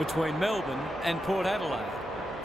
between Melbourne and Port Adelaide.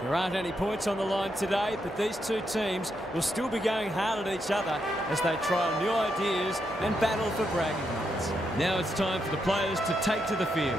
There aren't any points on the line today, but these two teams will still be going hard at each other as they trial new ideas and battle for bragging rights. Now it's time for the players to take to the field.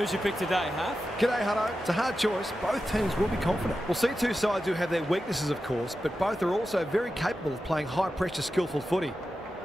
Who's your pick today, Harp? G'day, Hutto. It's a hard choice. Both teams will be confident. We'll see two sides who have their weaknesses, of course, but both are also very capable of playing high-pressure, skillful footy.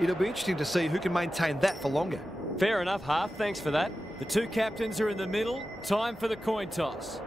It'll be interesting to see who can maintain that for longer. Fair enough, Half. Thanks for that. The two captains are in the middle. Time for the coin toss.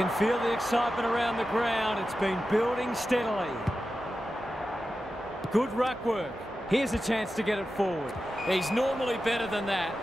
Can feel the excitement around the ground. It's been building steadily. Good ruck work. Here's a chance to get it forward. He's normally better than that.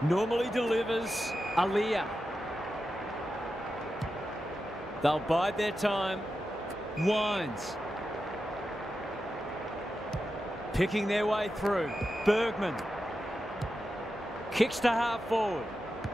Normally delivers Aliir. They'll bide their time. Wines. Picking their way through. Bergman. Kicks to half forward.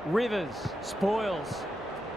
Rivers. Spoils.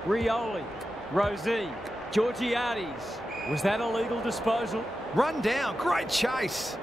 Rioli. Rozee. Georgiades. Was that a legal disposal? Run down. Great chase.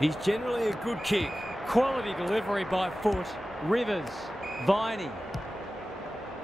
He's generally a good kick. Quality delivery by foot. Rivers. Viney.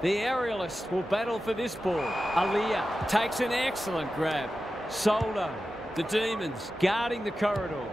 The aerialist will battle for this ball. Aliir takes an excellent grab. Soldo. The Demons guarding the corridor.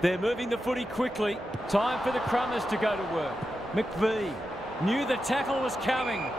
They're moving the footy quickly. Time for the crumbers to go to work. McVee knew the tackle was coming.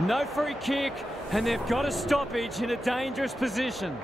No free kick, and they've got a stoppage in a dangerous position.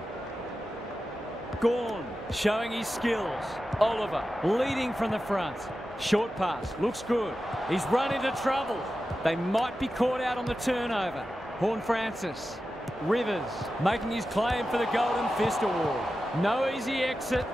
Gawn showing his skills. Oliver leading from the front. Short pass, looks good. He's run into trouble. They might be caught out on the turnover. Horne Francis. Rivers making his claim for the Golden Fist Award. No easy exit.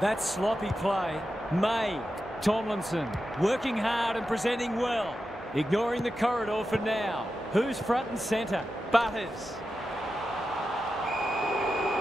That's sloppy play. May. Tomlinson working hard and presenting well. Ignoring the corridor for now. Who's front and centre? Butters.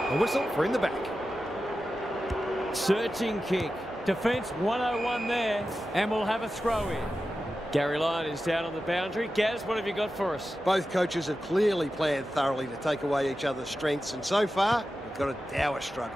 A whistle for in the back. Searching kick. Defence 101 there. And we'll have a throw in. Gary Lyon is down on the boundary. Gaz, what have you got for us? Both coaches have clearly planned thoroughly to take away each other's strengths, and so far, we've got a dour struggle.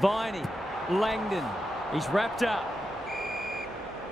Viney. Langdon. He's wrapped up.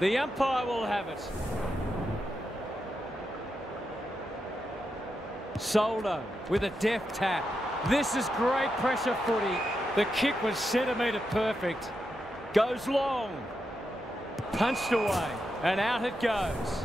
The umpire will have it. Soldo with a deft tap. This is great pressure footy. The kick was centimetre perfect. Goes long. Punched away. And out it goes.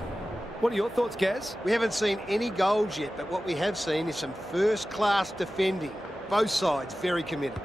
What are your thoughts, Gaz? We haven't seen any goals yet, but what we have seen is some first-class defending. Both sides very committed.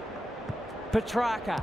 Petracca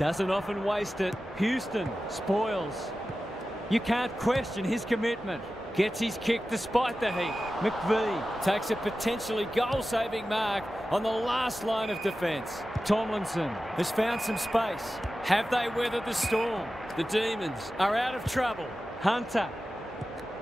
doesn't often waste it. Houston spoils. You can't question his commitment. Gets his kick despite the heat. McVee takes a potentially goal-saving mark on the last line of defence. Tomlinson has found some space. Have they weathered the storm? The Demons are out of trouble. Hunter.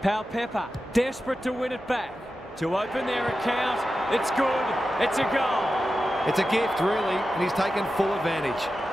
Powell Pepper, desperate to win it back. To open their account. It's good. It's a goal. It's a gift, really, and he's taken full advantage.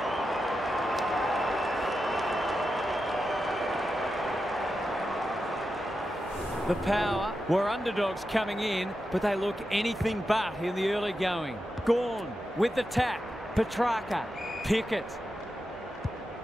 The power were underdogs coming in, but they look anything but in the early going. Gawn with the tap. Petracca. Pickett.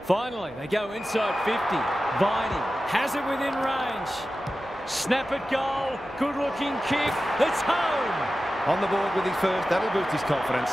Finally, they go inside 50. Viney has it within range. Snap it goal. Good looking kick. It's home. On the board with his first, that'll boost his confidence.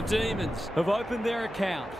The Demons have opened their account.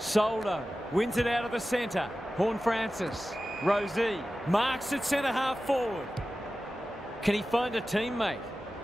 Soldo wins it out of the centre. Horne Francis. Rozee marks it centre half forward. Can he find a teammate?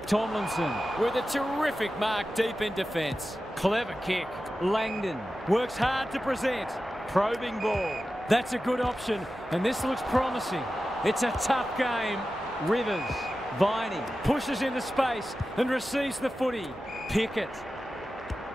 Tomlinson with a terrific mark deep in defence. Clever kick. Langdon works hard to present. Probing ball. That's a good option, and this looks promising. It's a tough game. Rivers. Viney pushes into space and receives the footy. Pickett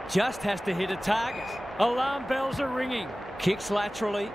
just has to hit a target. Alarm bells are ringing. Kicks laterally.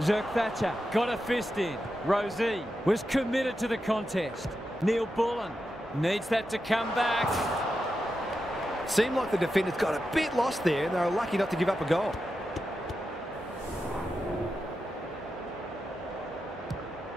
Zerk Thatcher got a fist in. Rozee was committed to the contest. Neal Bullen needs that to come back. Seemed like the defenders got a bit lost there and they were lucky not to give up a goal.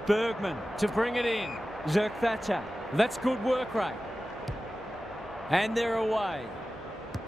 Bergman to bring it in. Zerk Thatcher. That's good work rate. And they're away.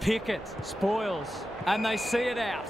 Pickett spoils. And they see it out.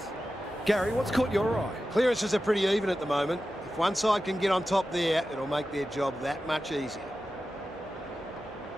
Gary, what's caught your eye? Clearances are pretty even at the moment. If one side can get on top there, it'll make their job that much easier.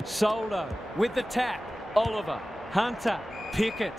Soldo with the tap. Oliver. Hunter. Pickett.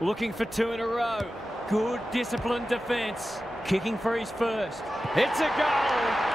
Looking for two in a row. Good disciplined defence. Kicking for his first. It's a goal.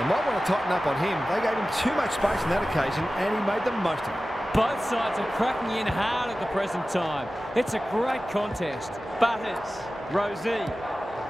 They might want to tighten up on him. They gave him too much space on that occasion and he made the most of it. Both sides are cracking in hard at the present time. It's a great contest. Butters, Rozee,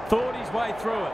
thought his way through it.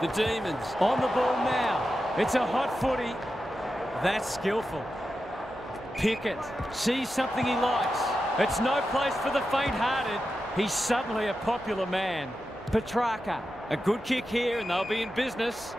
The Demons on the ball now. It's a hot footy. That's skillful. Pickett sees something he likes. It's no place for the faint-hearted. He's suddenly a popular man. Petracca, a good kick here and they'll be in business.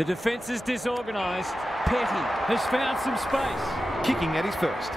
The defence is disorganised. Petty has found some space. Kicking at his first.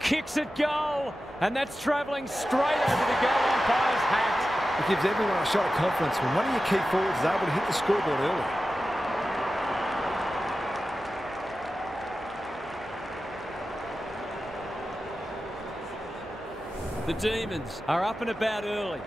Kicks at goal, and that's travelling straight over the goal umpire's hat. It gives everyone a shot of confidence when one of your key forwards is able to hit the scoreboard early. The Demons are up and about early.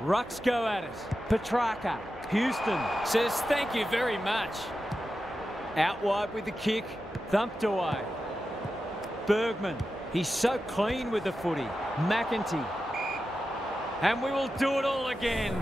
Rucks go at it. Petracca. Houston says thank you very much. Out wide with the kick. Thumped away. Bergman. He's so clean with the footy. McEntee. And we will do it all again.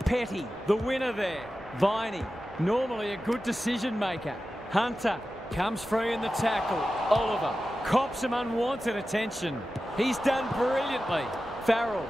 Petty, the winner there. Viney, normally a good decision maker. Hunter comes free in the tackle. Oliver cops some unwanted attention. He's done brilliantly. Farrell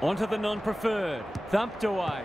onto the non-preferred. Thumped away.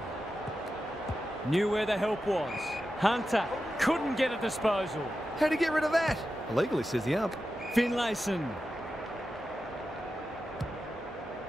Knew where the help was. Hunter couldn't get a disposal. How'd he get rid of that? Illegally, says the ump. Finlayson.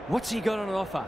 What's he got on offer?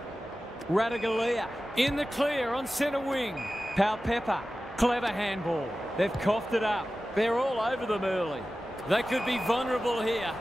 Ratugolea in the clear on centre wing. Powell-Pepper. Clever handball. They've coughed it up. They're all over them early. They could be vulnerable here.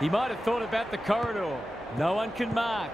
He might have thought about the corridor. No one can mark.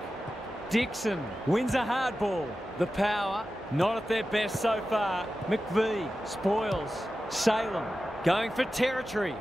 Dixon wins a hard ball. The power, not at their best so far. McVee spoils. Salem going for territory.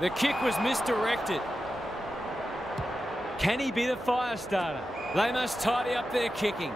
The kick was misdirected. Can he be the fire starter? They must tidy up their kicking.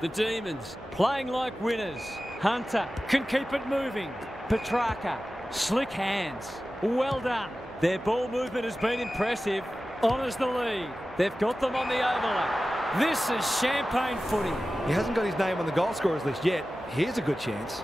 The Demons playing like winners. Hunter can keep it moving. Petracca, slick hands. Well done. Their ball movement has been impressive. Honours the lead. They've got them on the overlap. This is champagne footy. He hasn't got his name on the goal scorers list yet. Here's a good chance.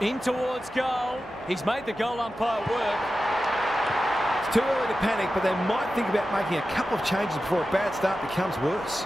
In towards goal. He's made the goal umpire work. Too early to panic, but they might think about making a couple of changes before a bad start becomes worse.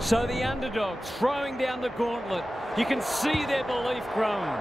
So the underdogs throwing down the gauntlet. You can see their belief growing.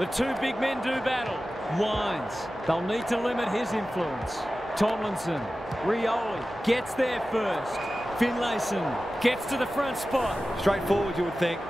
The two big men do battle. Wines. They'll need to limit his influence. Tomlinson. Rioli gets there first. Finlayson gets to the front spot. Straightforward, you would think.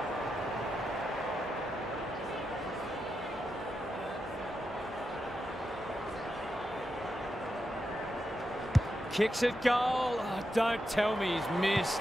Kicks it goal. Oh, don't tell me he's missed.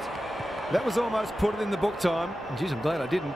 That was almost put it in the book time. Geez, I'm glad I didn't.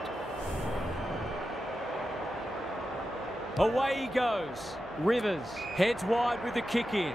Away he goes. Rivers heads wide with the kick in.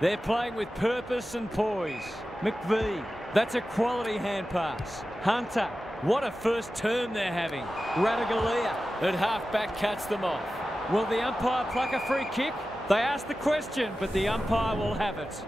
They're playing with purpose and poise. McVee, that's a quality hand pass. Hunter, what a first term they're having. Ratugolea at half-back cuts them off. Will the umpire pluck a free kick? They ask the question, but the umpire will have it.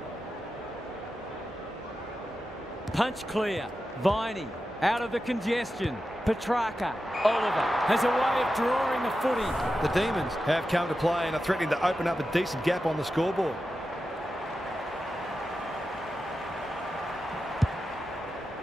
Punch clear. Viney out of the congestion. Petracca. Oliver has a way of drawing the footy. The Demons have come to play and are threatening to open up a decent gap on the scoreboard.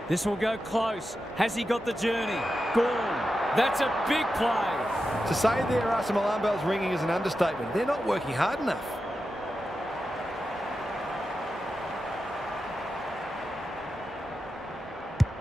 This will go close. Has he got the journey? Gone. That's a big play. To say there are some alarm bells ringing is an understatement. They're not working hard enough.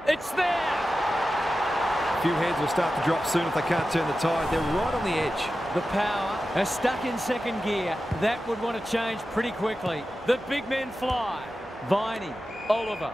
It's there. A few heads will start to drop soon if they can't turn the tide. They're right on the edge. The power are stuck in second gear. That would want to change pretty quickly. The big men fly. Viney, Oliver.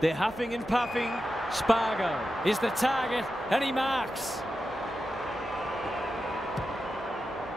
They're huffing and puffing. Spargo is the target and he marks.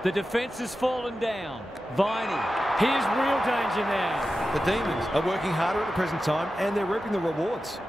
The defence has fallen down. Viney, here's real danger now. The Demons are working harder at the present time and they're reaping the rewards.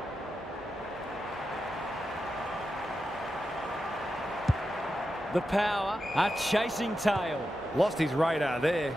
The power are chasing tail. Lost his radar there.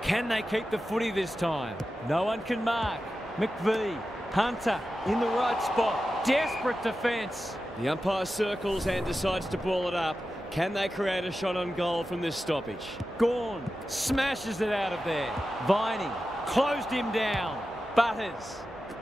Can they keep the footy this time? No one can mark. McVee, Hunter in the right spot. Desperate defence. The umpire circles and decides to ball it up. Can they create a shot on goal from this stoppage? Gawn smashes it out of there. Viney closed him down. Butters.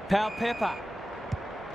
Powell-Pepper.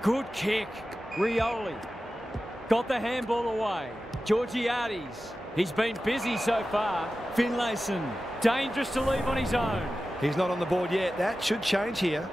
Good kick. Rioli got the handball away. Georgiades. He's been busy so far. Finlayson. Dangerous to leave on his own. He's not on the board yet. That should change here.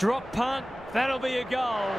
Drop punt. That'll be a goal.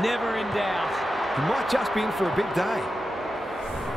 Never in doubt. He might just be in for a big day.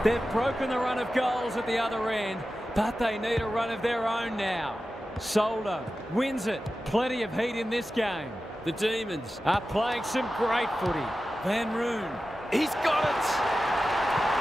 They've broken the run of goals at the other end, but they need a run of their own now. Soldo wins it. Plenty of heat in this game. The Demons are playing some great footy. Van Roon, he's got it.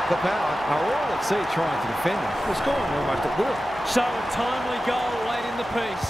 The power are all at sea trying to defend them. They're scoring almost at will. So a timely goal late in the piece.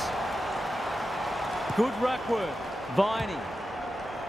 Good ruck work. Viney.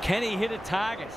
Can he hit a target?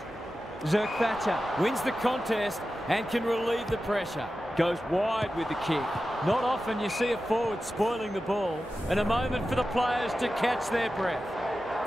Zerk-Thatcher wins the contest and can relieve the pressure. Goes wide with the kick. Not often you see a forward spoiling the ball and a moment for the players to catch their breath.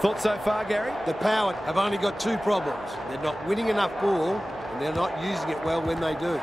Thoughts so far, Gary? The Power have only got two problems. They're not winning enough ball and they're not using it well when they do.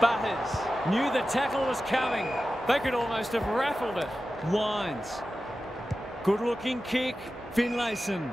Butters knew the tackle was coming. They could almost have raffled it. Wines. Good looking kick. Finlayson.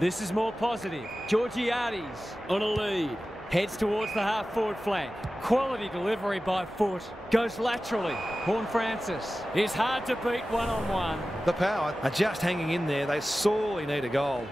This is more positive. Georgiades on a lead. Heads towards the half-forward flank. Quality delivery by foot. Goes laterally. Horne-Francis is hard to beat one-on-one. -on -one. The Power are just hanging in there. They sorely need a goal.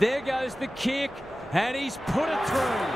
There goes the kick, and he's put it through.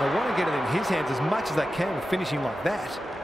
They want to get it in his hands as much as they can with finishing like that.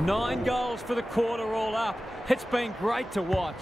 Nine goals for the quarter all up. It's been great to watch.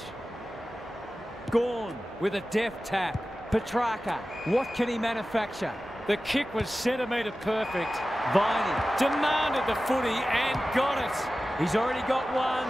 Gawn with a deft tap. Petracca, what can he manufacture? The kick was centimetre perfect. Viney demanded the footy and got it. He's already got one.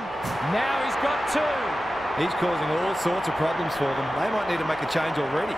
Now he's got two. He's causing all sorts of problems for them. They might need to make a change already.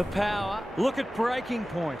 The power. Look at breaking point.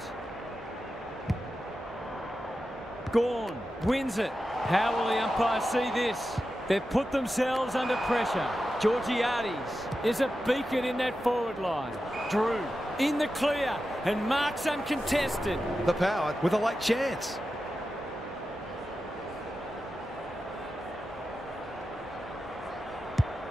Gawn wins it. How will the umpire see this? They've put themselves under pressure. Georgiades is a beacon in that forward line. Drew in the clear and marks uncontested. The power with a late chance.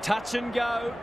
Touch and go.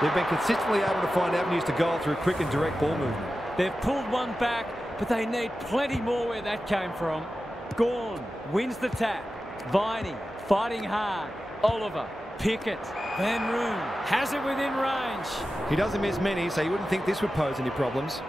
They've been consistently able to find avenues to goal through quick and direct ball movement. They've pulled one back, but they need plenty more where that came from. Gawn wins the tap. Viney fighting hard. Oliver, Pickett, Van Roon has it within range. He doesn't miss many, so you wouldn't think this would pose any problems.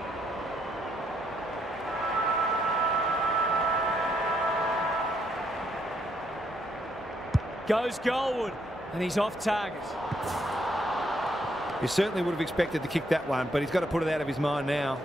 Goes Goldwood, and he's off target. You certainly would have expected to kick that one, but he's got to put it out of his mind now.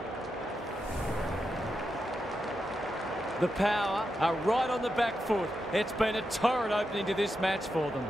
The power are right on the back foot. It's been a torrid opening to this match for them.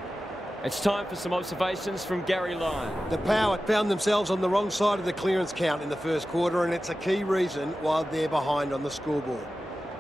It's time for some observations from Gary Lyon. The Power found themselves on the wrong side of the clearance count in the first quarter, and it's a key reason why they're behind on the scoreboard.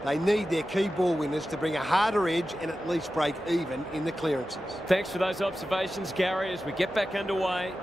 They need their key ball winners to bring a harder edge and at least break even in the clearances. Thanks for those observations, Gary, as we get back underway.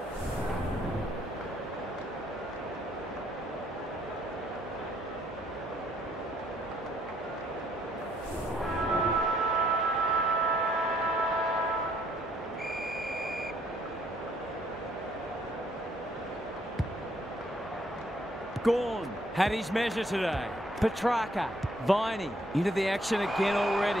His measure today. Petracca, Viney into the action again already.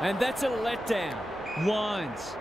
And that's a letdown. Wines.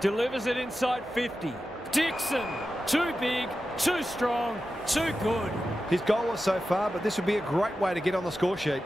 Delivers it inside 50. Dixon, too big, too strong, too good. His goal was so far, but this would be a great way to get on the score sheet.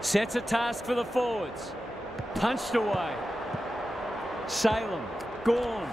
Sets a task for the forwards. Punched away. Salem, Gawn.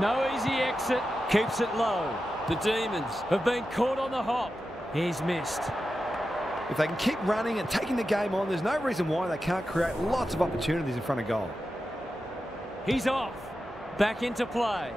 No easy exit, keeps it low. The Demons have been caught on the hop. He's missed. If they can keep running and taking the game on, there's no reason why they can't create lots of opportunities in front of goal. He's off. Back into play.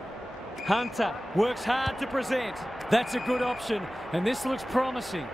Hunter works hard to present. That's a good option, and this looks promising.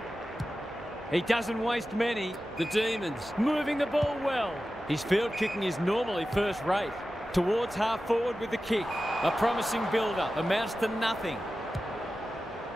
He doesn't waste many. The Demons moving the ball well. His field kicking is normally first rate. Towards half forward with the kick. A promising build-up. Amounts to nothing.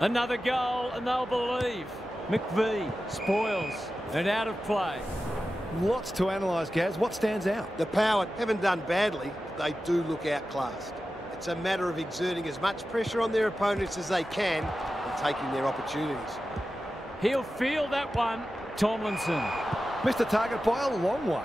Another goal, and they'll believe. McVee spoils and out of play. Lots to analyse, Gaz. What stands out? The Power haven't done badly, they do look outclassed. It's a matter of exerting as much pressure on their opponents as they can and taking their opportunities. He'll feel that one. Tomlinson. Missed the target by a long way.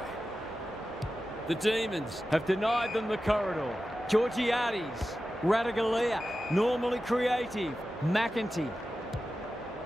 The Demons have denied them the corridor. Georgiades, Ratugolea, normally creative. McEntee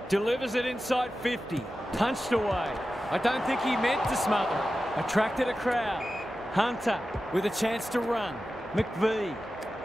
delivers it inside 50. Punched away. I don't think he meant to smother. Attracted a crowd. Hunter with a chance to run. McVee.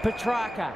Petracca.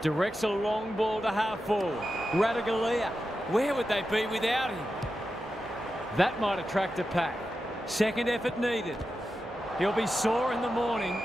Directs a long ball to half forward. Ratugolea. Where would they be without him? That might attract a pack. Second effort needed. He'll be sore in the morning.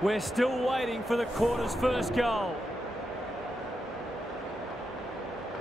We're still waiting for the quarter's first goal.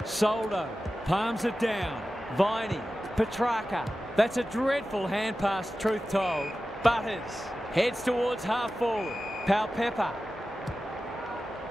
Soldo palms it down. Viney, Petracca. That's a dreadful hand pass, truth told. Butters heads towards half forward. Powell-Pepper.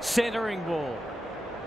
Centering ball.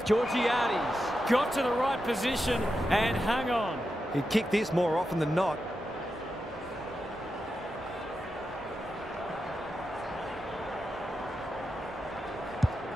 Georgiades got to the right position and hung on. He'd kick this more often than not.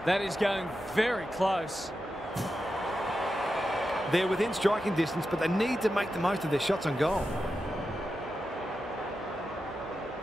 That is going very close. They're within striking distance, but they need to make the most of their shots on goal.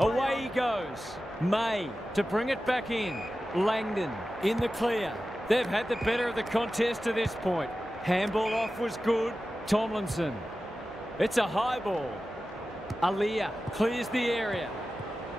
Away he goes. May to bring it back in. Langdon in the clear. They've had the better of the contest to this point. Handball off was good. Tomlinson. It's a high ball. Aliir clears the area.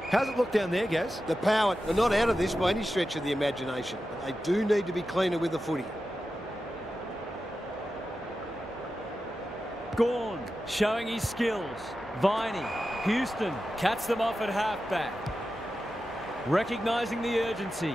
How's it look down there, Gaz? The power. They're not out of this by any stretch of the imagination, but they do need to be cleaner with the footy. Gawn showing his skills. Viney, Houston cuts them off at halfback. Recognising the urgency.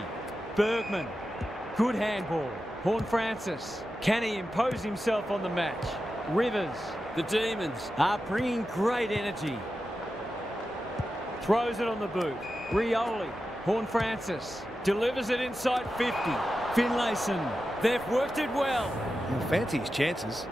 Bergman, good handball. Horne-Francis, can he impose himself on the match? Rivers, the Demons are bringing great energy. Throws it on the boot. Rioli. Horne Francis. Delivers it inside 50. Finlayson. They've worked it well. well fancy his chances.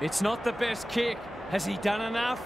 It's not the best kick. Has he done enough?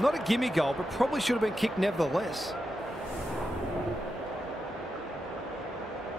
Not a gimme goal, but probably should have been kicked nevertheless.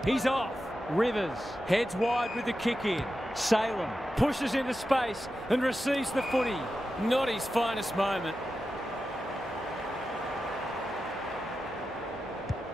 He's off. Rivers heads wide with the kick in. Salem pushes into space and receives the footy. Not his finest moment.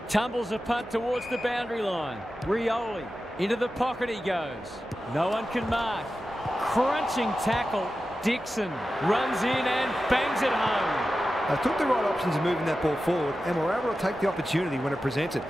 Tumbles a punt towards the boundary line. Rioli into the pocket he goes. No one can mark. Crunching tackle. Dixon runs in and bangs it home. They took the right options in moving that ball forward and were able to take the opportunity when it presented.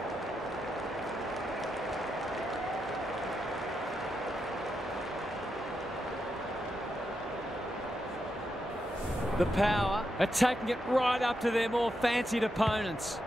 The power attacking it right up to their more fancied opponents.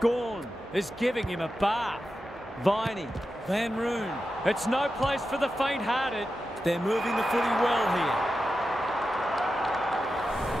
Gawn is giving him a bath. Viney, Van Roon. It's no place for the faint-hearted. They're moving the footy well here.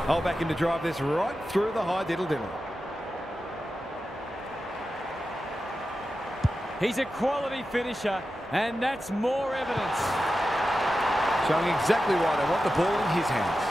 I'll back him to drive this right through the high diddle diddle. He's a quality finisher, and that's more evidence. Showing exactly why they want the ball in his hands.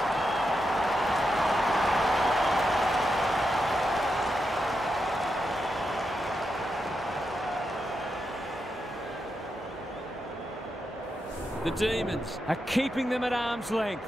The Demons are keeping them at arm's length.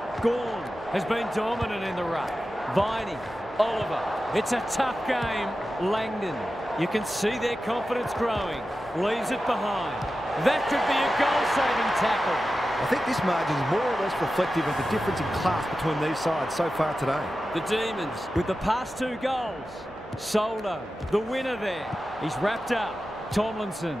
Gawn has been dominant in the ruck. Viney, Oliver. It's a tough game. Langdon. You can see their confidence growing. Leaves it behind. That could be a goal-saving tackle. I think this margin is more or less reflective of the difference in class between these sides so far today. The Demons with the past two goals. Soldo, the winner there. He's wrapped up. Tomlinson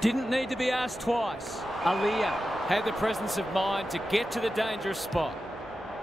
didn't need to be asked twice. Aliir had the presence of mind to get to the dangerous spot.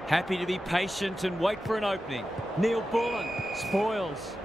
Happy to be patient and wait for an opening. Neal Bullen spoils.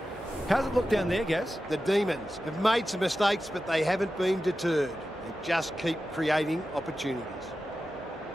How's it look down there, Gaz? The Demons have made some mistakes, but they haven't been deterred. They just keep creating opportunities.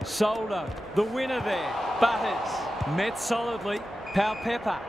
Soldo, the winner there. Butters met solidly. Powell Pepper.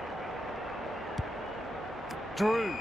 Drew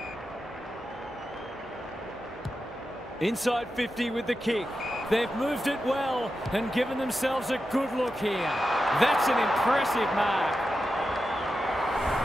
Inside 50 with the kick. They've moved it well and given themselves a good look here. That's an impressive mark.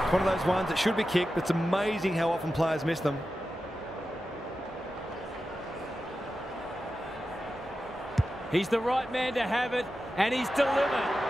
It's one of those ones that should be kicked, but it's amazing how often players miss them. He's the right man to have it, and he's delivered.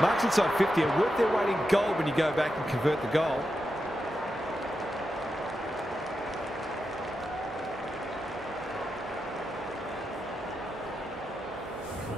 Marks inside 50 are worth their weight in gold when you go back and convert the goal.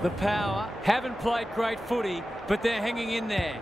The power haven't played great footy, but they're hanging in there.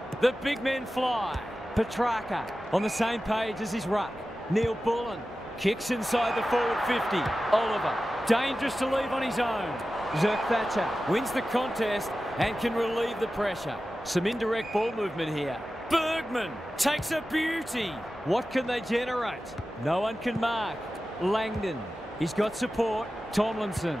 The big men fly. Petracca on the same page as his ruck. Neal Bullen kicks inside the forward 50. Oliver, dangerous to leave on his own. Zerk Thatcher wins the contest and can relieve the pressure. Some indirect ball movement here. Bergman takes a beauty. What can they generate? No one can mark. Langdon, he's got support. Tomlinson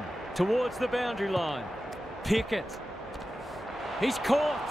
towards the boundary line. Pickett. He's caught.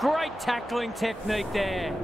Great tackling technique there.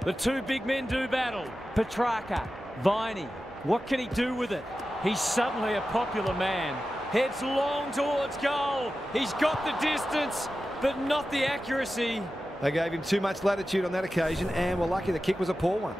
The two big men do battle. Petracca, Viney. What can he do with it? He's suddenly a popular man. Heads long towards goal. He's got the distance, but not the accuracy. They gave him too much latitude on that occasion and were lucky the kick was a poor one.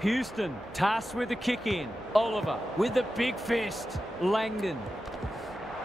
Houston tasked with the kick in. Oliver with the big fist. Langdon.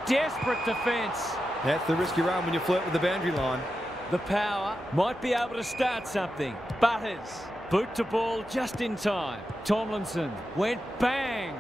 Desperate defence. That's the risk you run when you flirt with the boundary line. The power might be able to start something. Butters. Boot to ball just in time. Tomlinson went bang.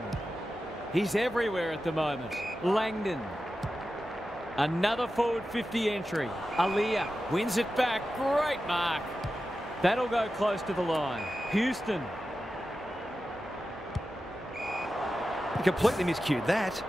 He's everywhere at the moment. Langdon. Another forward 50 entry. Aliir wins it back. Great mark. That'll go close to the line. Houston He completely miscued that.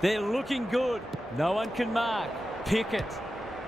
They're looking good. No one can mark. Pickett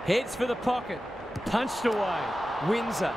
heads for the pocket. Punched away. Windsor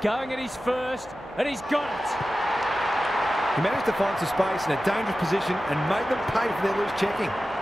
going at his first, and he's got it. He managed to find some space in a dangerous position and made them pay for their loose checking.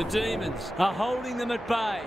The Demons are holding them at bay.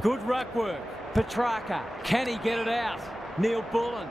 Good ruck work. Petracca. Can he get it out? Neal Bullen.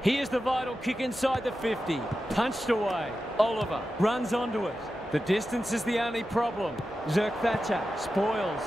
Here's the vital kick inside the 50. Punched away. Oliver runs onto it. The distance is the only problem. Zerk Thatcher spoils.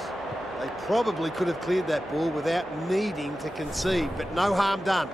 They probably could have cleared that ball without needing to concede, but no harm done.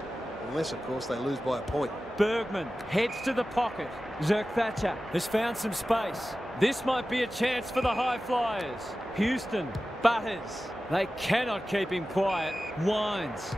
Unless, of course, they lose by a point. Bergman heads to the pocket. Zerk Thatcher has found some space. This might be a chance for the high flyers. Houston, Butters. They cannot keep him quiet. Wines.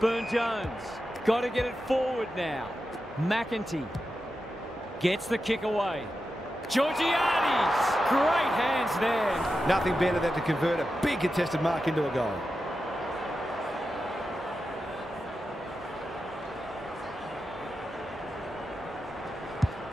Byrne Jones. Got to get it forward now. McEntee gets the kick away. Georgiades. Great hands there. Nothing better than to convert a big contested mark into a goal.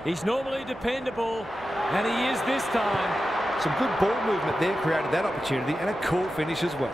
He's normally dependable, and he is this time. Some good ball movement there created that opportunity and a cool finish as well.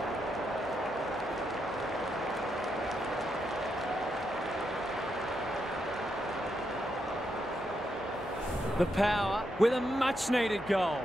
The power with a much-needed goal.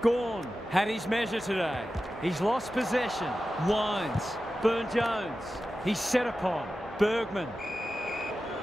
Gawn had his measure today. He's lost possession. Wines. Byrne Jones. He's set upon. Bergman.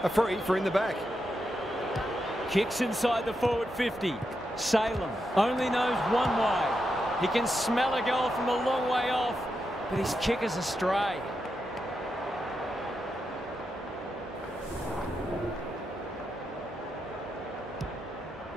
A free for in the back. Kicks inside the forward 50. Salem only knows one way. He can smell a goal from a long way off, but his kick is astray.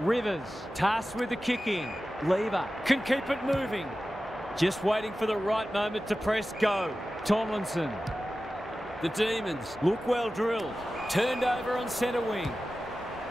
Rivers tasked with the kick in. Lever can keep it moving. Just waiting for the right moment to press go. Tomlinson. The Demons look well drilled. Turned over on centre wing.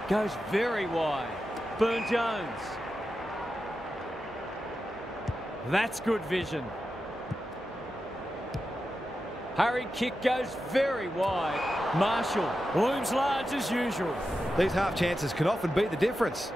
Goes very wide. Byrne Jones. That's good vision. Hurried kick goes very wide. Marshall looms large as usual. These half chances can often be the difference.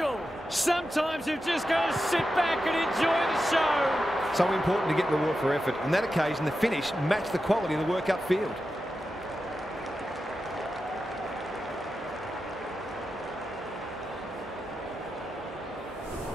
Marshall! Sometimes you've just got to sit back and enjoy the show. So important to get reward for effort. On that occasion, the finish matched the quality of the work upfield.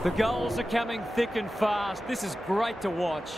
The goals are coming thick and fast. This is great to watch.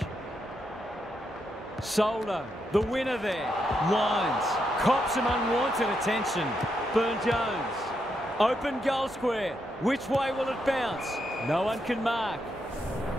Soldo, the winner there. Wines, cops some unwanted attention. Byrne Jones, open goal square. Which way will it bounce? No one can mark.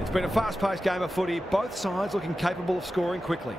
It's been a fast-paced game of footy, both sides looking capable of scoring quickly.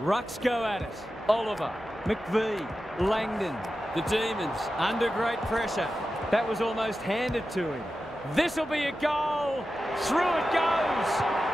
Rucks go at it. Oliver, McVee, Langdon, the Demons under great pressure. That was almost handed to him. This will be a goal. Through it goes.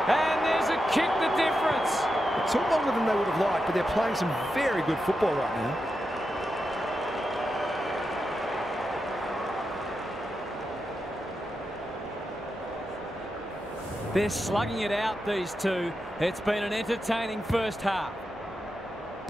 And there's a kick the difference. It took longer than they would have liked, but they're playing some very good football right now. They're slugging it out, these two. It's been an entertaining first half.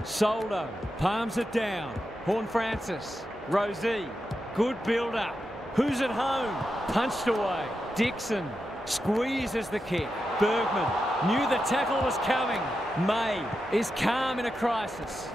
Soldo palms it down. Horne-Francis. Rozee. Good build-up. Who's at home? Punched away. Dixon squeezes the kick. Bergman knew the tackle was coming. May is calm in a crisis.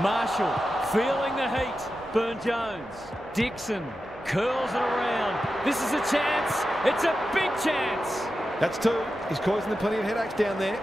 Marshall feeling the heat. Byrne Jones. Dixon curls it around. This is a chance. It's a big chance. That's two. He's causing them plenty of headaches down there.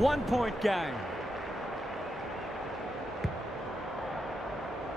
One point game.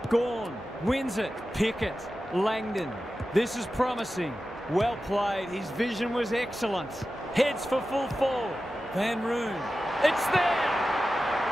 Gawn wins it. Pickett. Langdon. This is promising. Well played. His vision was excellent. Heads for full forward. Van Roon. It's there.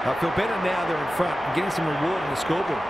I feel better now they're in front and getting some reward in the scoreboard.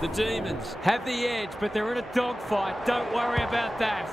The Demons have the edge, but they're in a dogfight. Don't worry about that.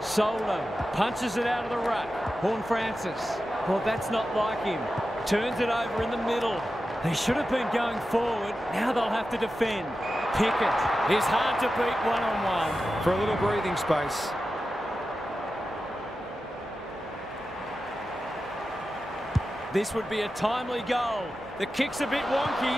Soldo punches it out of the ruck. Horne-Francis. Well, that's not like him. Turns it over in the middle. They should have been going forward. Now they'll have to defend. Pickett is hard to beat one-on-one. -on -one. For a little breathing space. This would be a timely goal. The kick's a bit wonky.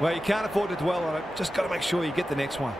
Well, you can't afford to dwell on it. Just got to make sure you get the next one.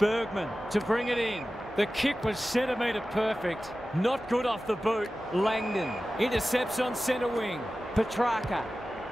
Bergman to bring it in. The kick was centimetre perfect. Not good off the boot. Langdon intercepts on centre wing. Petracca.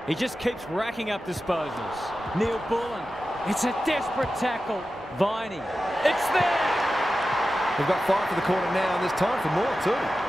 He just keeps racking up disposals. Neal Bullen. It's a desperate tackle. Viney. It's there! We've got five for the corner now, and there's time for more, too.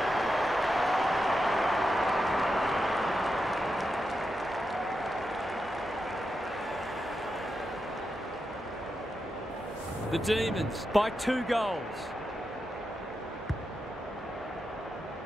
The Demons by two goals.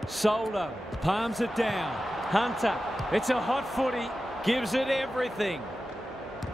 Soldo palms it down. Hunter, it's a hot footy, gives it everything.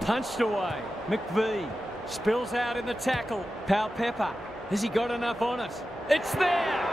Punched away. McVee spills out in the tackle. Powell-Pepper, has he got enough on it? It's there!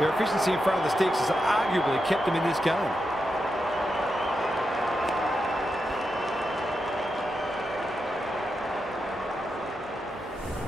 Their efficiency in front of the sticks has arguably kept them in this game.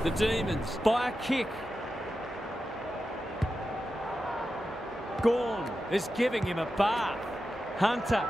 The Demons by a kick. Gawn is giving him a bath. Hunter.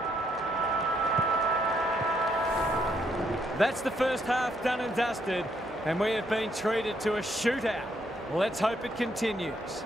That's the first half done and dusted, and we have been treated to a shootout. Let's hope it continues.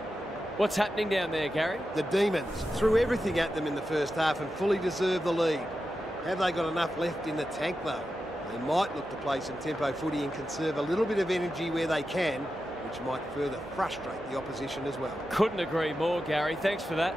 What's happening down there, Gary? The Demons threw everything at them in the first half and fully deserve the lead. Have they got enough left in the tank, though? They might look to play some tempo footy and conserve a little bit of energy where they can, which might further frustrate the opposition as well. Couldn't agree more, Gary. Thanks for that.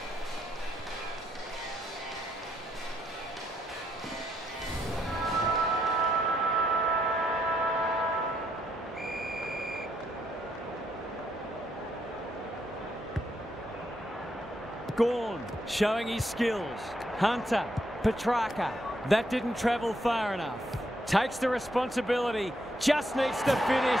Showing his skills. Hunter, Petracca. That didn't travel far enough. Takes the responsibility. Just needs to finish.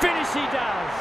Finish he does.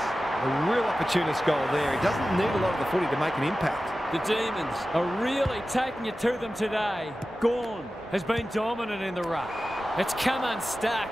A real opportunist goal there. He doesn't need a lot of the footy to make an impact. The Demons are really taking it to them today. Gawn has been dominant in the ruck. It's come unstuck.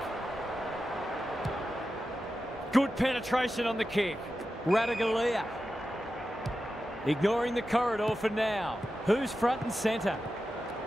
Good penetration on the kick. Ratugolea Ignoring the corridor for now. Who's front and centre?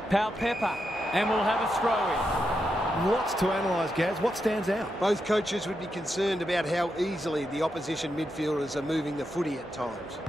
Powell-Pepper. And we'll have a throw-in. Lots to analyse, Gaz. What stands out? Both coaches would be concerned about how easily the opposition midfielders are moving the footy at times.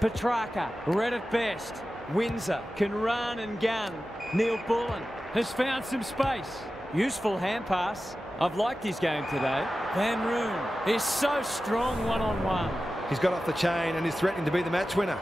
Petracca, red at best. Windsor can run and gun. Neal Bullen has found some space. Useful hand pass. I've liked his game today. Van Roon is so strong one-on-one. -on -one. He's got off the chain and is threatening to be the match winner.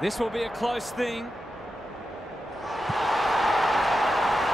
This will be a close thing.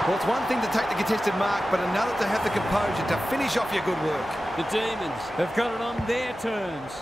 Well, it's one thing to take the contested mark, but another to have the composure to finish off your good work. The Demons have got it on their terms.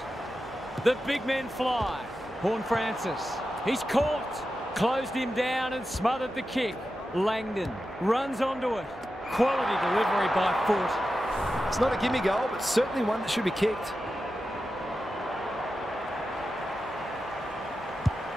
The big men fly. Horne Francis. He's caught. Closed him down and smothered the kick. Langdon runs onto it. Quality delivery by foot. It's not a gimme goal, but certainly one that should be kicked.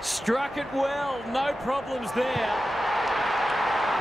Struck it well. No problems there.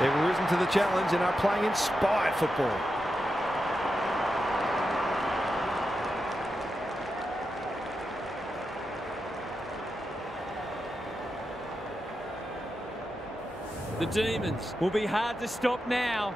They've risen to the challenge and are playing inspired football. The Demons will be hard to stop now.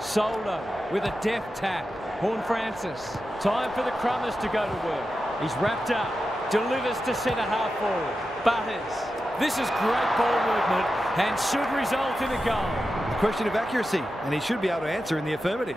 Soldo with a deft tap. Horne Francis. Time for the crumbers to go to work. He's wrapped up. Delivers to centre half forward. Butters. This is great ball movement and should result in a goal. A question of accuracy, and he should be able to answer in the affirmative.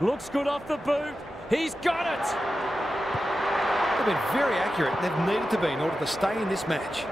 Looks good off the boot. He's got it. They've been very accurate. They've needed to be in order to stay in this match.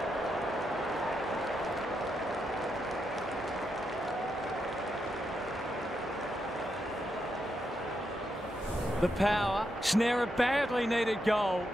The power. Snare a badly needed goal.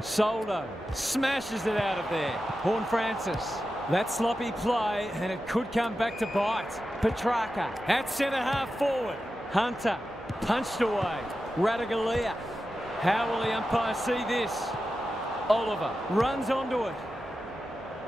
Soldo smashes it out of there. Horne Francis. That sloppy play, and it could come back to bite. Petracca at centre half forward. Hunter punched away. Ratugolea. How will the umpire see this? Oliver runs onto it.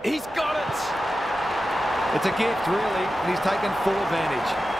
He's got it. It's a gift, really, and he's taken full advantage.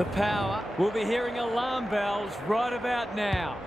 The power. We'll be hearing alarm bells right about now.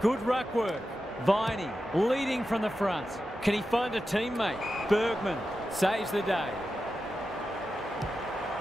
Good ruck work. Viney leading from the front. Can he find a teammate? Bergman saves the day.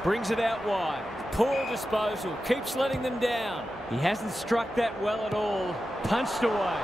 Brings it out wide. Poor disposal. Keeps letting them down. He hasn't struck that well at all. Punched away.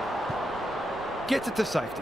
Gets it to safety.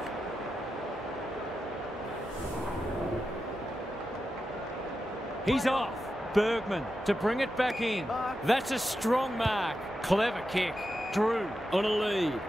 He's off. Bergman to bring it back in. That's a strong mark. Clever kick. Drew on a lead.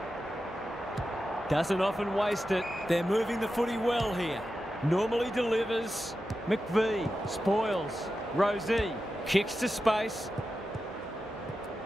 Doesn't often waste it. They're moving the footy well here. Normally delivers. McVee spoils. Rozee kicks to space.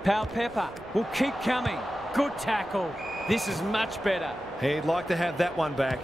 Powell-Pepper will keep coming. Good tackle. This is much better. He'd like to have that one back.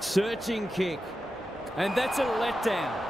Searching kick. And that's a letdown.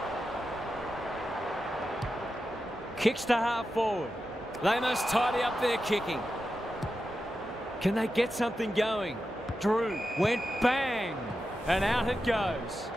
Kicks to half forward. They must tidy up their kicking. Can they get something going? Drew went bang, and out it goes.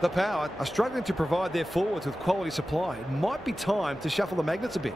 The Power are struggling to provide their forwards with quality supply. It might be time to shuffle the magnets a bit.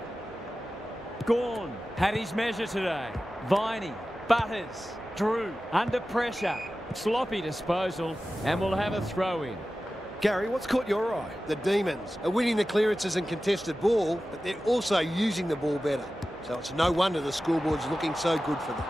Gawn had his measure today. Viney, Butters, Drew under pressure. Sloppy disposal, and we'll have a throw in. Gary, what's caught your eye? The Demons are winning the clearances and contested ball, but they're also using the ball better. So it's no wonder the scoreboard's looking so good for them.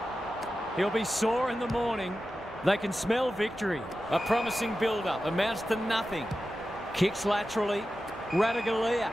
He'll be sore in the morning. They can smell victory. A promising build-up amounts to nothing. Kicks laterally. Ratugolea.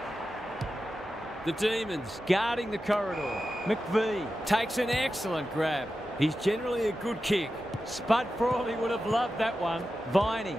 The Demons guarding the corridor. McVee takes an excellent grab. He's generally a good kick. Spud Frawley would have loved that one. Viney.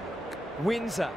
Windsor.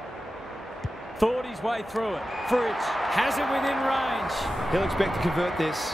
Thought his way through it. Fritsch has it within range. He'll expect to convert this.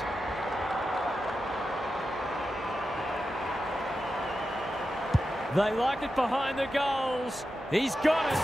They like it behind the goals. He's got it.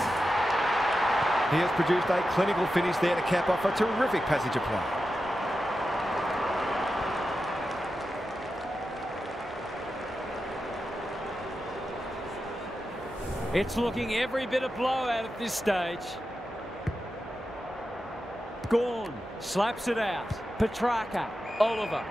He has produced a clinical finish there to cap off a terrific passage of play. It's looking every bit of blowout at this stage. Gawn slaps it out. Petracca. Oliver.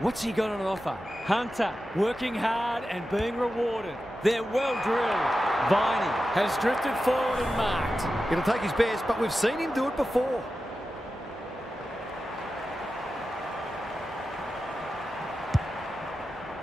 What's he got on offer? Hunter working hard and being rewarded. They're well drilled. Viney has drifted forward and marked. It'll take his best, but we've seen him do it before.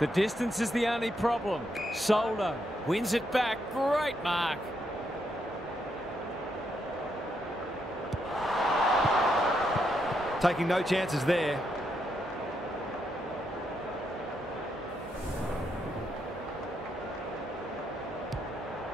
The distance is the only problem. Soldo wins it back. Great mark. Taking no chances there.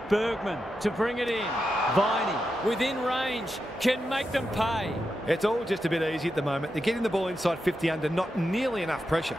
Bergman to bring it in. Viney within range can make them pay. It's all just a bit easy at the moment. They're getting the ball inside 50 under, not nearly enough pressure.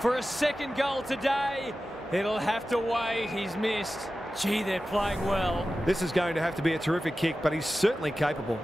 For a second goal today, it'll have to wait. He's missed. Gee, they're playing well. This is going to have to be a terrific kick, but he's certainly capable.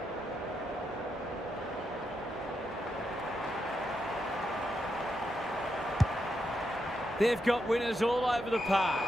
They've got winners all over the park.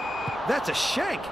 That's a shank.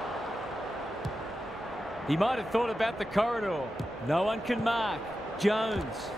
He might have thought about the corridor. No one can mark. Jones.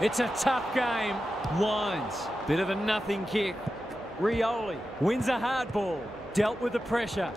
It's a tough game. Wines. Bit of a nothing kick. Rioli wins a hard ball. Dealt with the pressure.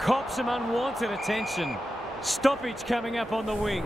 Cops some unwanted attention. Stoppage coming up on the wing.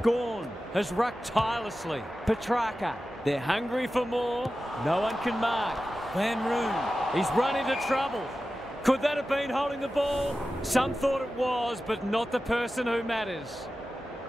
Gawn has rucked tirelessly. Petracca. They're hungry for more. No one can mark. Van Roon. He's run into trouble. Could that have been holding the ball? Some thought it was, but not the person who matters.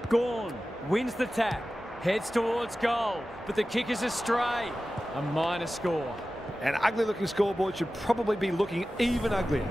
Gawn wins the tap. Heads towards goal, but the kick is astray. A minor score. An ugly looking scoreboard should probably be looking even uglier.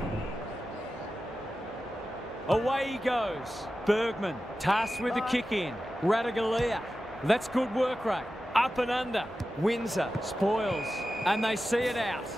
Away he goes. Bergman tasked with the kick in. Ratugolea. That's good work rate. Up and under. Windsor spoils. And they see it out.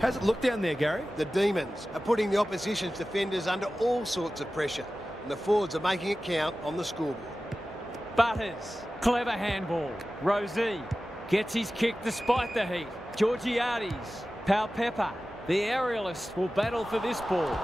How's it look down there, Gary? The Demons are putting the opposition's defenders under all sorts of pressure. And the forwards are making it count on the scoreboard. Butters. Clever handball. Rozee gets his kick despite the heat. Georgiades. Powell-Pepper. The aerialist will battle for this ball.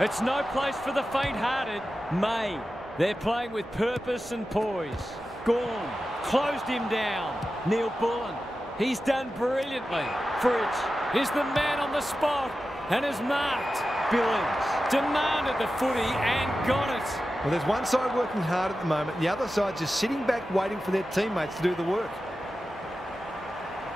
It's no place for the faint-hearted. May. They're playing with purpose and poise. Gawn closed him down. Neal Bullen. He's done brilliantly. Fritsch is the man on the spot and has marked. Billings demanded the footy and got it. Well, there's one side working hard at the moment. The other side's just sitting back waiting for their teammates to do the work.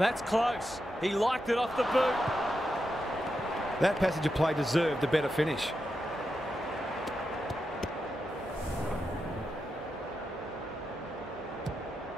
That's close. He liked it off the boot. That passage of play deserved a better finish.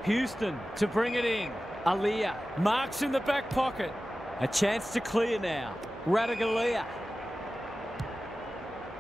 Houston to bring it in. Aliir marks in the back pocket. A chance to clear now. Ratugolea.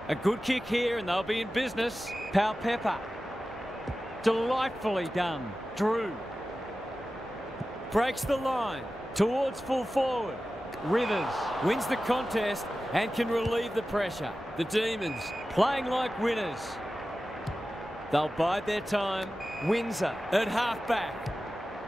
A good kick here and they'll be in business. Powell-Pepper. Delightfully done. Drew. Breaks the line. Towards full forward. Rivers wins the contest and can relieve the pressure. The Demons playing like winners. They'll bide their time. Windsor at half-back.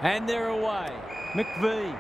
And they're away. McVee.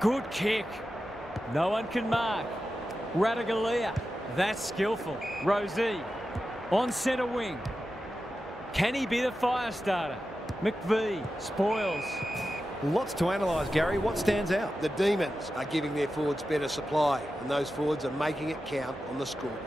Good kick. No one can mark. Ratugolea. That's skillful. Rozee on centre wing. Can he be the fire starter? McVee spoils. Lots to analyse, Gary. What stands out? The Demons are giving their forwards better supply, and those forwards are making it count on the score.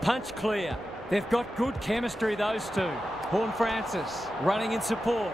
Punch clear. They've got good chemistry, those two. Horne Francis running in support.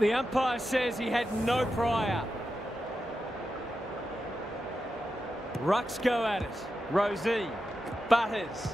The umpire says he had no prior. Rucks go at it. Rozee. Butters.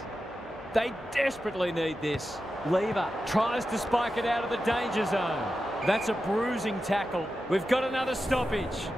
They desperately need this. Lever tries to spike it out of the danger zone. That's a bruising tackle. We've got another stoppage.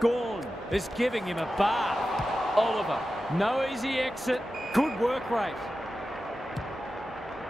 Gawn is giving him a bar. Oliver, no easy exit. Good work rate.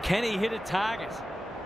Can he hit a target?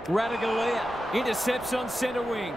Ratugolea intercepts on centre wing.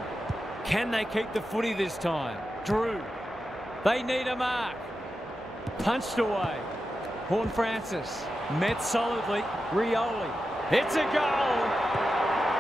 Can they keep the footy this time? Drew. They need a mark. Punched away. Horne-Francis. Met solidly. Rioli. It's a goal.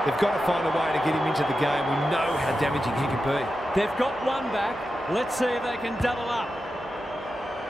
They've got to find a way to get him into the game. We know how damaging he can be. They've got one back. Let's see if they can double up.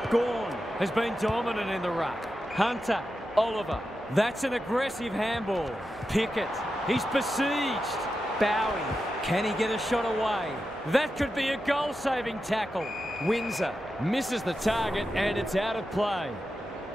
Gawn has been dominant in the ruck. Hunter. Oliver. That's an aggressive handball. Pickett. He's besieged. Bowey. Can he get a shot away? That could be a goal-saving tackle. Windsor misses the target and it's out of play.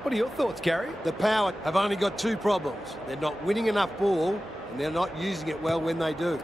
What are your thoughts, Gary? The Power have only got two problems. They're not winning enough ball, and they're not using it well when they do.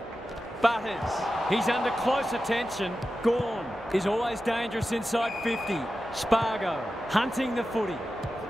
Butters. He's under close attention. Gawn is always dangerous inside 50. Spargo hunting the footy.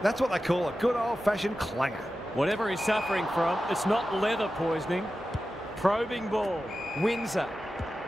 That's what they call a good old-fashioned clanger. Whatever he's suffering from, it's not leather poisoning. Probing ball. Windsor.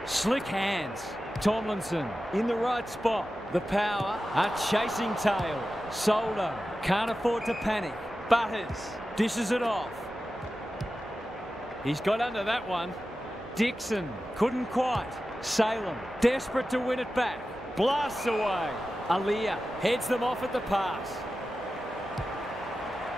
Slick hands. Tomlinson in the right spot. The power are chasing tail. Soldo can't afford to panic. Butters dishes it off. He's got under that one. Dixon couldn't quite. Salem desperate to win it back. Blasts away. Aliir heads them off at the pass.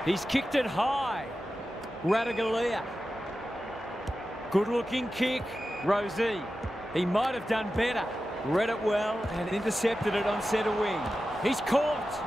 He's kicked it high. Ratugolea. Good looking kick. Rozee. He might have done better. Read it well and intercepted it on centre wing. He's caught.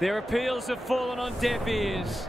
Their appeals have fallen on deaf ears.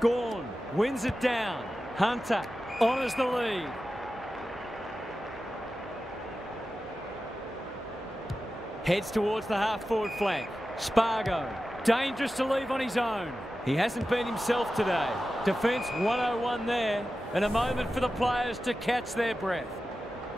Gawn wins it down. Hunter honours the lead. Heads towards the half-forward flank. Spargo, dangerous to leave on his own. He hasn't been himself today. Defence 101 there, and a moment for the players to catch their breath.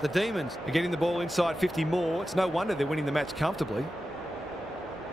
The Demons are getting the ball inside 50 more. It's no wonder they're winning the match comfortably.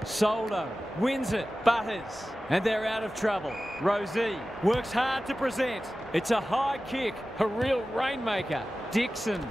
Soldo wins it, Butters, and they're out of trouble. Rozee works hard to present. It's a high kick, a real rainmaker. Dixon,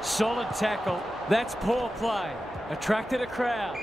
solid tackle. That's poor play. Attracted a crowd.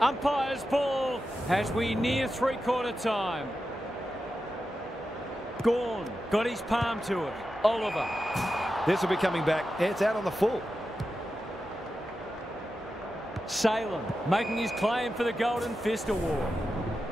Umpire's ball as we near three-quarter time. Gawn got his palm to it. Oliver. This will be coming back. It's out on the full. Salem making his claim for the Golden Fist Award.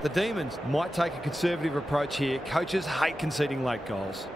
The Demons might take a conservative approach here. Coaches hate conceding late goals.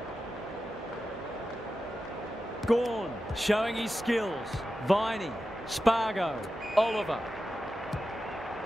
Gawn showing his skills. Viney, Spargo, Oliver.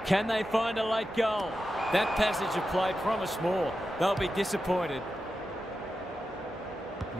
Can they find a late goal? That passage of play promised more. They'll be disappointed.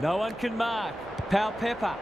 No one can mark. Pepper.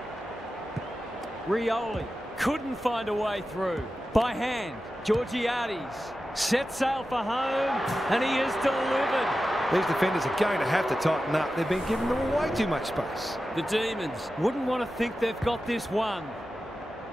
Rioli couldn't find a way through. By hand, Georgiades set sail for home, and he is delivered. These defenders are going to have to tighten up. They've been giving them way too much space. The Demons wouldn't want to think they've got this one.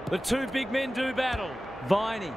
The two big men do battle. Viney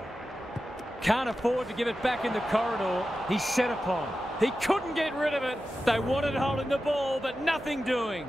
can't afford to give it back in the corridor. He's set upon. He couldn't get rid of it. They wanted holding the ball, but nothing doing.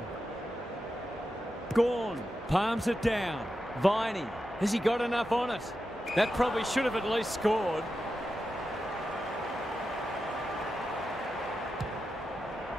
Gawn palms it down. Viney, has he got enough on it? That probably should have at least scored.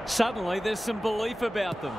Suddenly, there's some belief about them.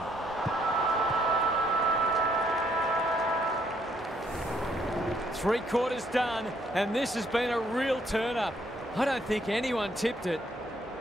Three quarters done, and this has been a real turn-up. I don't think anyone tipped it.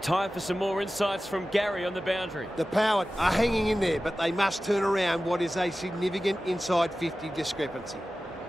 Time for some more insights from Gary on the boundary. The Power are hanging in there, but they must turn around what is a significant inside 50 discrepancy.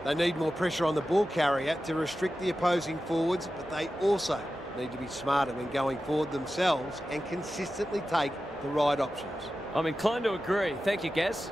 They need more pressure on the ball carrier to restrict the opposing forwards, but they also need to be smarter when going forward themselves and consistently take the right options. I'm inclined to agree. Thank you, Gaz.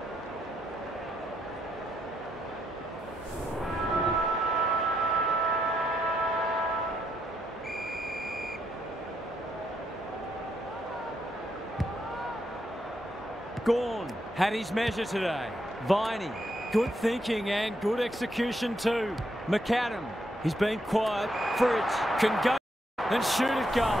Gawn had his measure today. Viney, good thinking and good execution too. McAdam, he's been quiet. Fritsch can go and shoot it goal.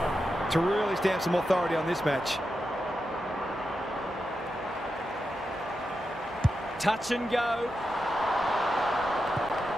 To really stamp some authority on this match. Touch and go.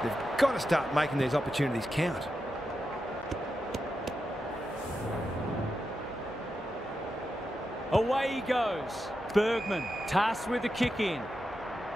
They've got to start making these opportunities count. Away he goes. Bergman tasked with the kick in.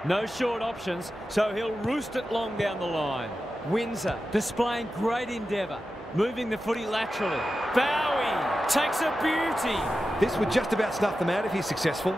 No short options, so he'll roost it long down the line. Windsor displaying great endeavour, moving the footy laterally. Bowey takes a beauty. This would just about snuff them out if he's successful.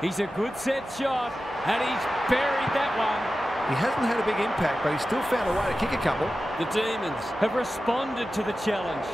He's a good set shot, and he's buried that one. He hasn't had a big impact, but he's still found a way to kick a couple. The Demons have responded to the challenge.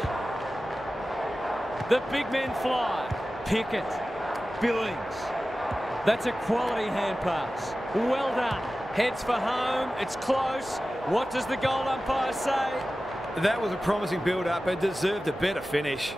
The big men fly. Pickett. Billings. That's a quality hand pass. Well done. Heads for home. It's close. What does the goal umpire say? That was a promising build-up and deserved a better finish.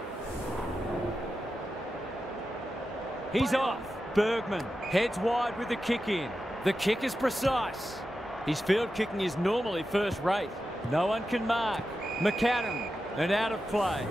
He's off. Bergman heads wide with the kick in. The kick is precise. His field kicking is normally first rate. No one can mark. McAdam and out of play.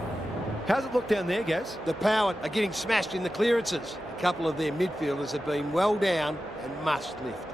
How's it look down there, Gaz? The Power are getting smashed in the clearances. A couple of their midfielders have been well down and must lift.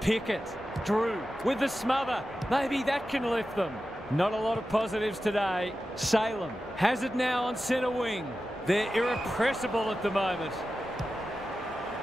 Pickett, Drew with the smother. Maybe that can lift them. Not a lot of positives today. Salem has it now on centre wing. They're irrepressible at the moment.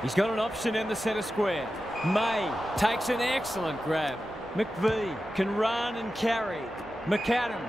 He's got an option in the centre square. May takes an excellent grab. McVee can run and carry. McAdam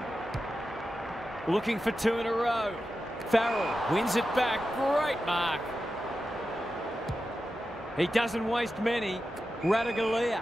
looking for two in a row. Farrell wins it back. Great mark. He doesn't waste many. Ratugolea.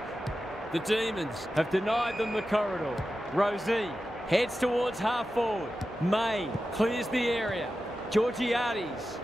The Demons have denied them the corridor. Rozee heads towards half forward. May clears the area. Georgiades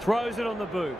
throws it on the boot.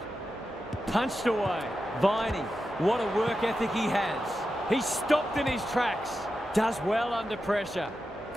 Punched away. Viney, what a work ethic he has. He's stopped in his tracks. Does well under pressure.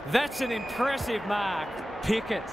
That's an impressive mark. Pickett.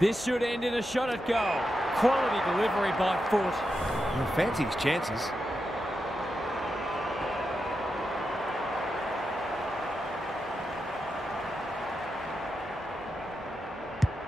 This should end in a shot at goal. Quality delivery by foot. fancy his chances.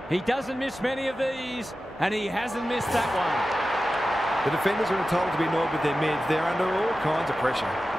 He doesn't miss many of these, and he hasn't missed that one. The defenders are entitled to be annoyed with their mids. They're under all kinds of pressure.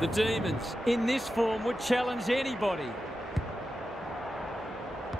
The Demons, in this form, would challenge anybody.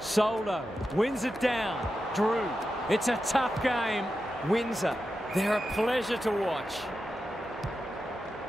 Soldo wins it down. Drew, it's a tough game. Windsor, they're a pleasure to watch.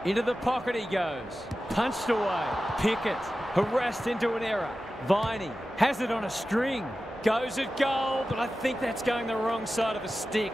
Into the pocket he goes. Punched away. Pickett harassed into an error. Viney has it on a string. Goes at goal, but I think that's going the wrong side of a stick.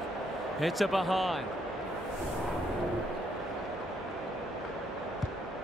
It's a behind.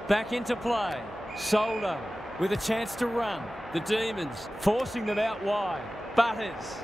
Back into play. Soldo with a chance to run. The Demons forcing them out wide. Butters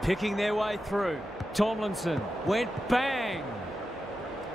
picking their way through. Tomlinson went bang.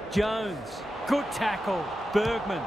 Jones Good tackle. Bergman.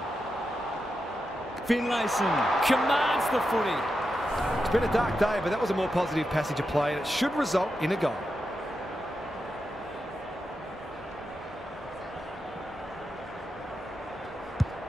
Finlayson commands the footy. It's been a dark day, but that was a more positive passage of play, and it should result in a goal.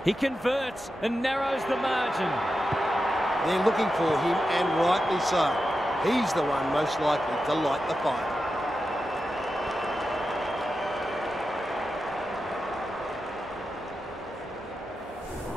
He converts and narrows the margin. They're looking for him, and rightly so. He's the one most likely to light the fire.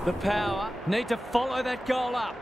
The power need to follow that goal up.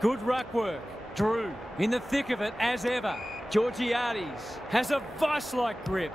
Good ruck work. Drew in the thick of it as ever. Georgiades has a vice-like grip.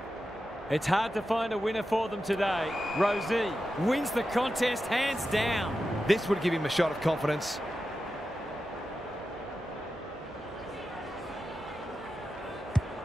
It's hard to find a winner for them today. Rozee wins the contest hands down. This would give him a shot of confidence.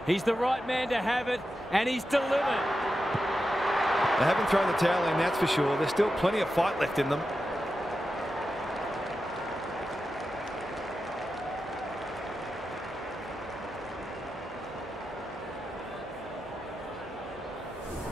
He's the right man to have it, and he's delivered. They haven't thrown the towel in, that's for sure. There's still plenty of fight left in them.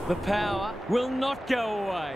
The power will not go away.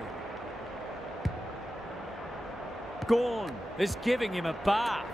Gawn is giving him a bath.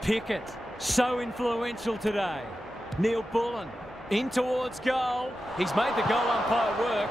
Pickett, so influential today. Neal Bullen in towards goal. He's made the goal umpire work.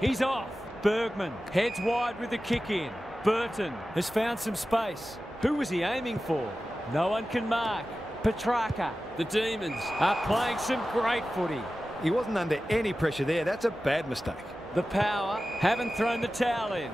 He's off. Bergman heads wide with the kick in. Burton has found some space. Who was he aiming for? No one can mark. Petracca. The Demons are playing some great footy. He wasn't under any pressure there. That's a bad mistake. The power haven't thrown the towel in.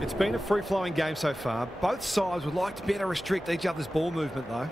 It's been a free-flowing game so far. Both sides would like to better restrict each other's ball movement, though.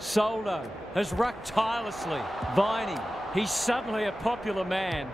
Soldo has rucked tirelessly. Viney He's suddenly a popular man.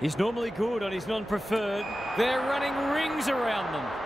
He's normally good on his non-preferred. They're running rings around them.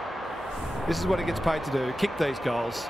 This is what he gets paid to do, kick these goals.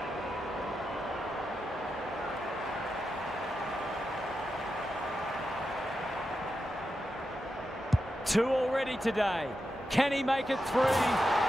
Two already today. Can he make it three?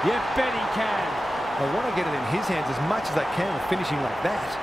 You bet he can. I want to get it in his hands as much as I can with finishing like that.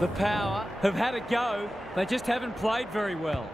The Power have had a go. They just haven't played very well.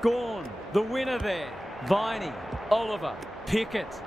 Gawn, the winner there. Viney, Oliver, Pickett.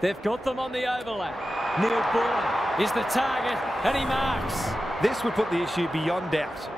They've got them on the overlap. Neal Bullen is the target, and he marks. This would put the issue beyond doubt.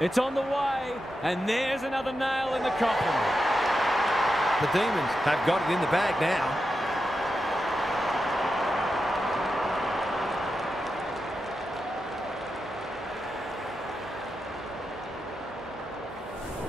It's on the way, and there's another nail in the coffin. The Demons have got it in the bag now.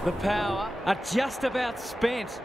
The power are just about spent.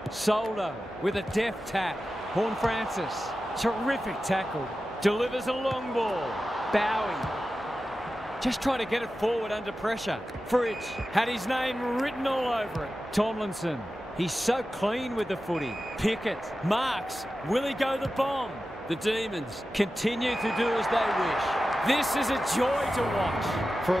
Soldo with a deft tap. Horne Francis, terrific tackle. Delivers a long ball. Bowey. Just trying to get it forward under pressure. Fritsch had his name written all over it. Tomlinson, he's so clean with the footy. Pickett, Marks, will he go the bomb? The Demons continue to do as they wish. This is a joy to watch. For a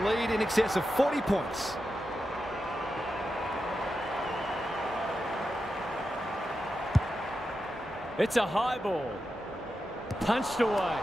lead in excess of 40 points. It's a high ball. Punched away.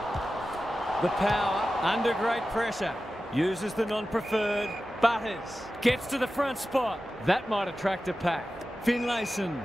The power under great pressure. Uses the non-preferred. Butters. Gets to the front spot. That might attract a pack. Finlayson.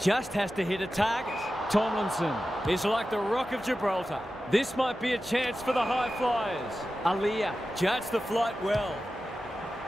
Just has to hit a target. Tomlinson is like the Rock of Gibraltar. This might be a chance for the high flyers. Aliir judged the flight well.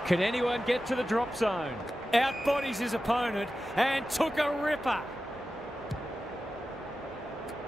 Can anyone get to the drop zone? Outbodies his opponent and took a ripper.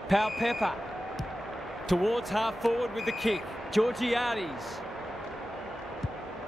Powell-Pepper towards half forward with the kick. Georgiades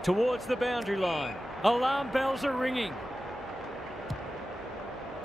towards the boundary line. Alarm bells are ringing.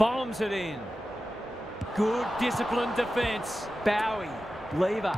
Bombs it in. Good disciplined defence. Bowey, Lever.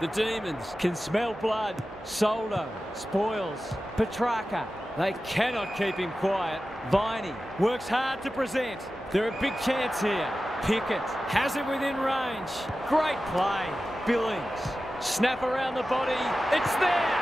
The Demons can smell blood. Soldo, Spoils, Petracca. They cannot keep him quiet. Viney works hard to present. They're a big chance here. Pickett has it within range. Great play. Billings. Snap around the body. It's there.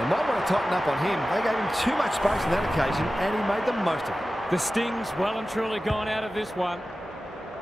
They might want to tighten up on him. They gave him too much space on that occasion, and he made the most of it. The Sting's well and truly gone out of this one.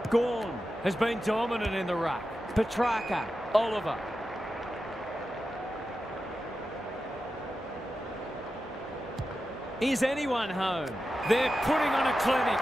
Gawn has been dominant in the ruck. Petracca, Oliver. Is anyone home? They're putting on a clinic.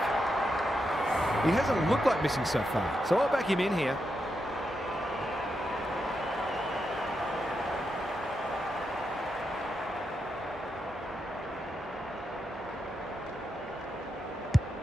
He hasn't looked like missing so far, so I'll back him in here.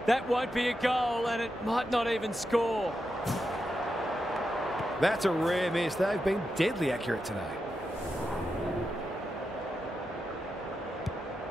That won't be a goal, and it might not even score. That's a rare miss. They've been deadly accurate today.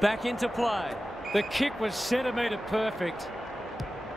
Back into play. The kick was centimetre perfect.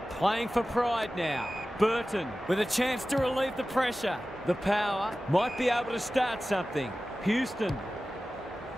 Playing for pride now. Burton with a chance to relieve the pressure. The power might be able to start something. Houston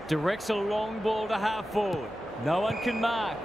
directs a long ball to half forward. No one can mark.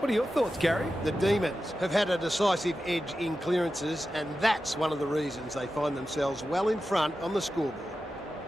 What are your thoughts, Gary? The Demons have had a decisive edge in clearances, and that's one of the reasons they find themselves well in front on the scoreboard.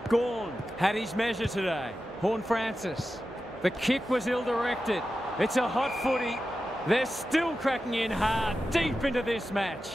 Gawn had his measure today. Horne-Francis. The kick was ill-directed. It's a hot footy. They're still cracking in hard, deep into this match.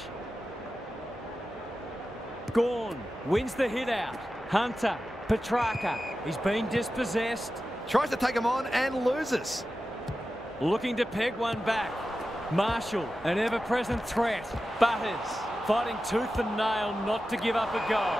Gawn wins the hit out. Hunter, Petracca. He's been dispossessed. Tries to take him on and loses. Looking to peg one back. Marshall, an ever-present threat. Butters, fighting tooth and nail not to give up a goal.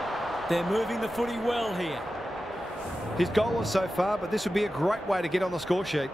They're moving the footy well here. His goal was so far, but this would be a great way to get on the score sheet.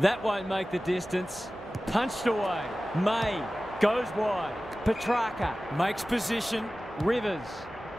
That won't make the distance. Punched away. May goes wide. Petracca makes position. Rivers.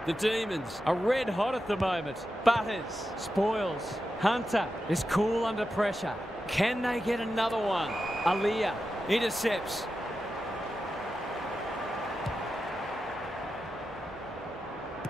The Demons are red hot at the moment. Butters. Spoils. Hunter is cool under pressure. Can they get another one? Aliir intercepts.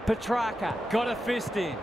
Petracca got a fist in.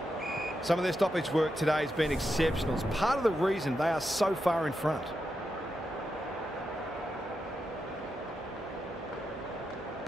Some of their stoppage work today has been exceptional. It's part of the reason they are so far in front.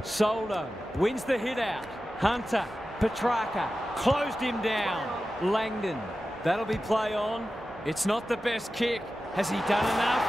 Soldo wins the hit out. Hunter, Petracca closed him down. Langdon, that'll be play on. It's not the best kick. Has he done enough?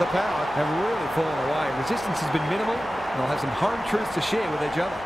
The power have really fallen away. Resistance has been minimal, and they'll have some home truths to share with each other.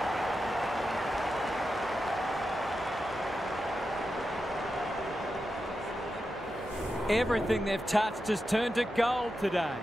Everything they've touched has turned to gold today.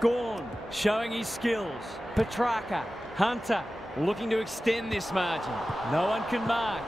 Gawn showing his skills. Petracca, Hunter looking to extend this margin. No one can mark.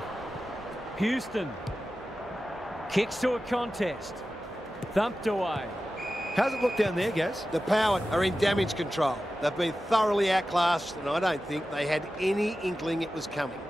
Houston kicks to a contest. Thumped away. How's it look down there, Gaz? The Power are in damage control. They've been thoroughly outclassed, and I don't think they had any inkling it was coming.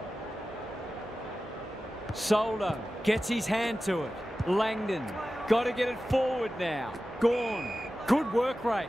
Soldo gets his hand to it. Langdon got to get it forward now. Gawn, good work rate.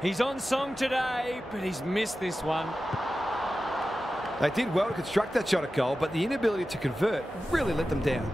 He's on song today, but he's missed this one. They did well to construct that shot at goal, but the inability to convert really let them down.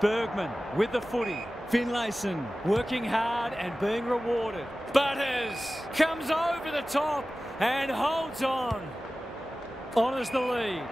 Bergman with the footy. Finlayson working hard and being rewarded. Butters comes over the top and holds on. Honours the lead.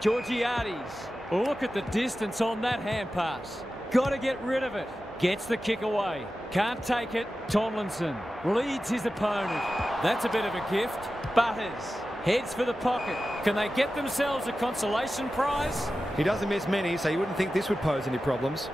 Georgiades. Look at the distance on that hand pass. Got to get rid of it. Gets the kick away. Can't take it. Tomlinson leads his opponent. That's a bit of a gift. Butters heads for the pocket. Can they get themselves a consolation prize? He doesn't miss many, so you wouldn't think this would pose any problems.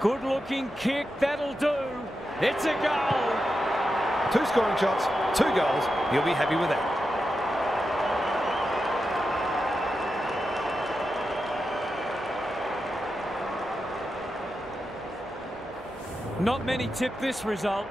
Good looking kick. That'll do. It's a goal. Two scoring shots, two goals. You'll be happy with that. Not many tip this result.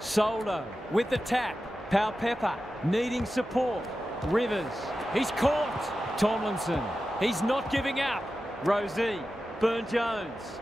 Soldo with the tap. Powell-Pepper needing support. Rivers. He's caught. Tomlinson. He's not giving up. Rozee. Byrne-Jones.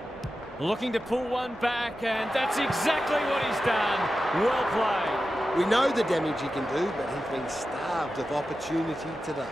Looking to pull one back, and that's exactly what he's done. Well played. We know the damage he can do, but he's been starved of opportunity today.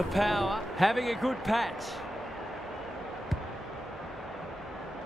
The power having a good patch.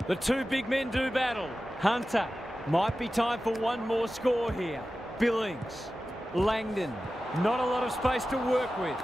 The two big men do battle. Hunter. Might be time for one more score here. Billings. Langdon. Not a lot of space to work with.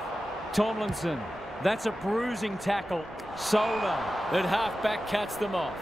Tomlinson. That's a bruising tackle. Soldo. At halfback cuts them off.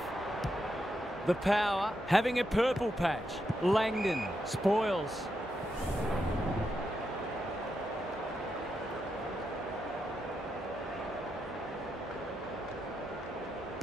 The power having a purple patch. Langdon. Spoils.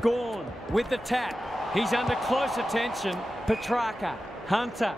Gawn with the tap. He's under close attention. Petracca. Hunter.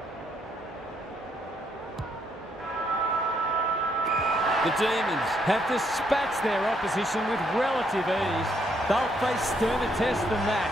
The Demons have dispatched their opposition with relative ease. They'll face sterner tests than that.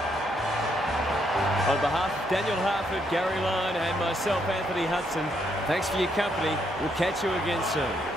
On behalf of Daniel Harford, Gary Lyon and myself, Anthony Hudson, thanks for your company. We'll catch you again soon.